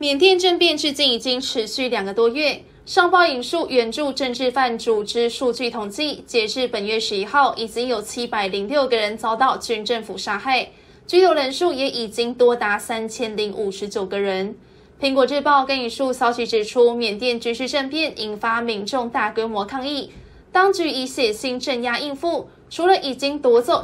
缅甸政变至今已经持续两个多月。上报引述援助政治犯组织数据统计，截至本月十一号，已经有七百零六个人遭到军政府杀害，拘留人数也已经多达三千零五十九个人。苹果日报跟引述消息指出，缅甸军事政变引发民众大规模抗议，当局以血腥镇压应付，除了已经夺走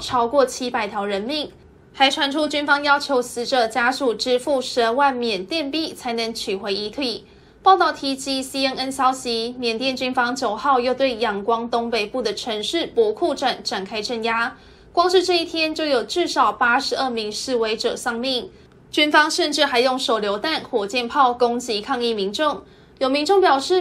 超过七百条人命。还传出军方要求死者家属支付十二万缅甸币才能取回遗体。报道提及 CNN 消息，缅甸军方九号又对仰光东北部的城市博库镇展开镇压，光是这一天就有至少八十二名示威者丧命。军方甚至还用手榴弹、火箭炮攻击抗议民众。有民众表示，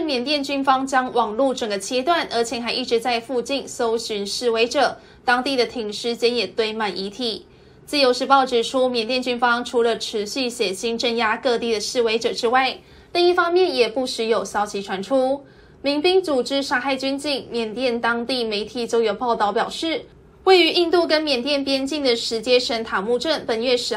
缅甸军方将网络整个切断，而且还一直在附近搜寻示威者，当地的停尸间也堆满遗体。自由时报指出，缅甸军方除了持续血腥镇压各地的示威者之外，另一方面也不时有消息传出民兵组织杀害军警。缅甸当地媒体就有报道表示，位于印度跟缅甸边境的石阶省塔木镇，本月十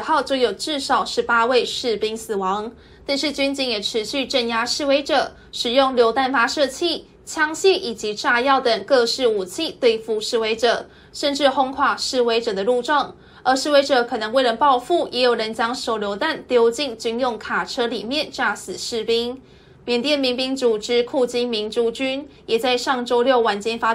号就有至少十八位士兵死亡。但是军警也持续镇压示威者，使用榴弹发射器、枪械以及炸药等各式武器对付示威者，甚至轰垮示威者的路障。而示威者可能为了报复，也有人将手榴弹丢进军用卡车里面炸死士兵。缅甸民兵组织库金民族军也在上周六晚间发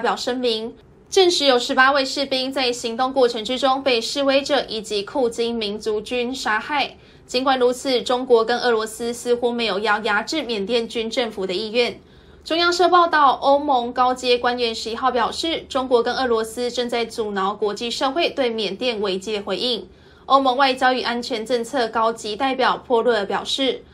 表声明，证实有十八位士兵在行动过程之中被示威者以及库金民族军杀害。尽管如此，中国跟俄罗斯似乎没有要压制缅甸军政府的意愿。中央社报道，欧盟高阶官员十一号表示，中国跟俄罗斯正在阻挠国际社会对缅甸危机的回应。欧盟外交与安全政策高级代表波洛尔表示，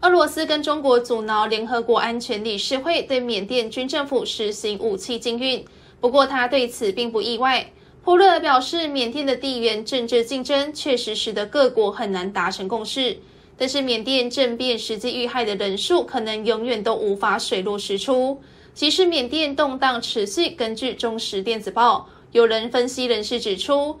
俄罗斯跟中国阻挠联合国安全理事会对缅甸军政府实行武器禁运。不过，他对此并不意外。波洛尔表示，缅甸的地缘政治竞争确实使得各国很难达成共识。但是缅甸政变实际遇害的人数可能永远都无法水落石出。即使缅甸动荡持续，根据中时电子报，有人分析人士指出，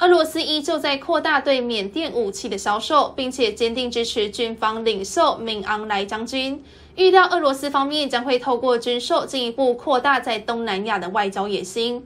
俄罗斯依旧在扩大对缅甸武器的销售，并且坚定支持军方领袖敏昂莱将军。预料俄罗斯方面将会透过军售进一步扩大在东南亚的外交野心。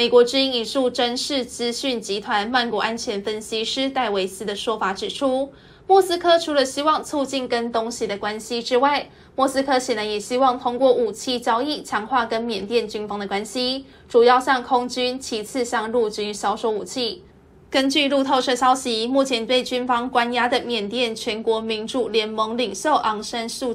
美国之音引述真视资讯集团曼谷安全分析师戴维斯的说法指出。莫斯科除了希望促进跟东西的关系之外，莫斯科显然也希望通过武器交易强化跟缅甸军方的关系，主要向空军，其次向陆军销售武器。根据路透社消息，目前被军方关押的缅甸全国民主联盟领袖昂山素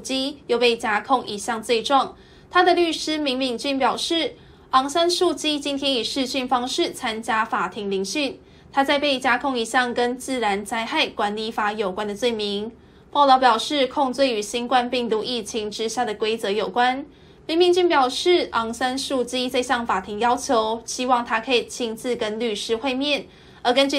基又被加控一项罪状。他的律师明敏俊表示，昂山素基今天以视讯方式参加法庭聆讯。他在被加控一项跟自然灾害管理法有关的罪名。报道表示，控罪与新冠病毒疫情之下的规则有关。林明俊表示，昂山素基在向法庭要求，希望他可以亲自跟律师会面。而根据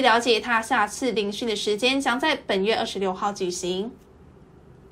了解，他下次聆讯的时间将在本月二十六号举行。